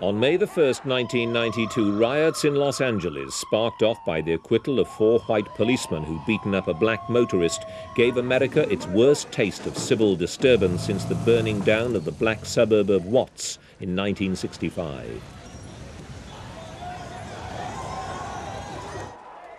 On May the 1st, 1992, riots in Los Angeles, sparked off by the acquittal of four white policemen who'd beaten up a black motorist, gave America its worst taste of civil disturbance since the burning down of the black suburb of Watts in 1965.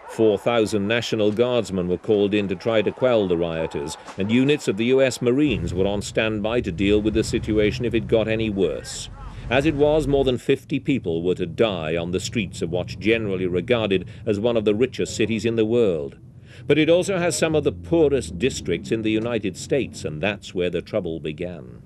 4,000 National Guardsmen were called in to try to quell the rioters, and units of the U.S. Marines were on standby to deal with the situation if it got any worse. As it was, more than 50 people were to die on the streets of what's generally regarded as one of the richest cities in the world. But it also has some of the poorest districts in the United States, and that's where the trouble began.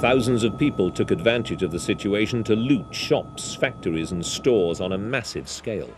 Thousands of people took advantage of the situation to loot shops, factories and stores on a massive scale.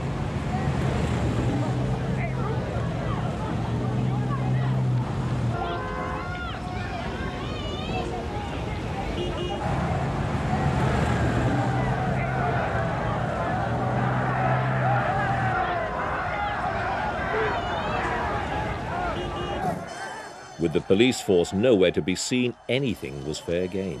With the police force nowhere to be seen, anything was fair game.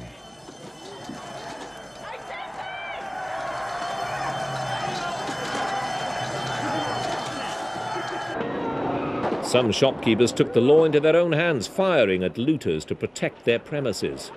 Some shopkeepers took the law into their own hands, firing at looters to protect their premises.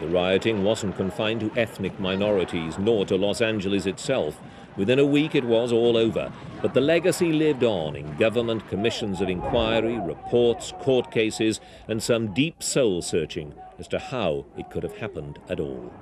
The rioting wasn't confined to ethnic minorities, nor to Los Angeles itself. Within a week it was all over, but the legacy lived on in government commissions of inquiry, reports, court cases, and some deep soul searching as to how it could have happened at all.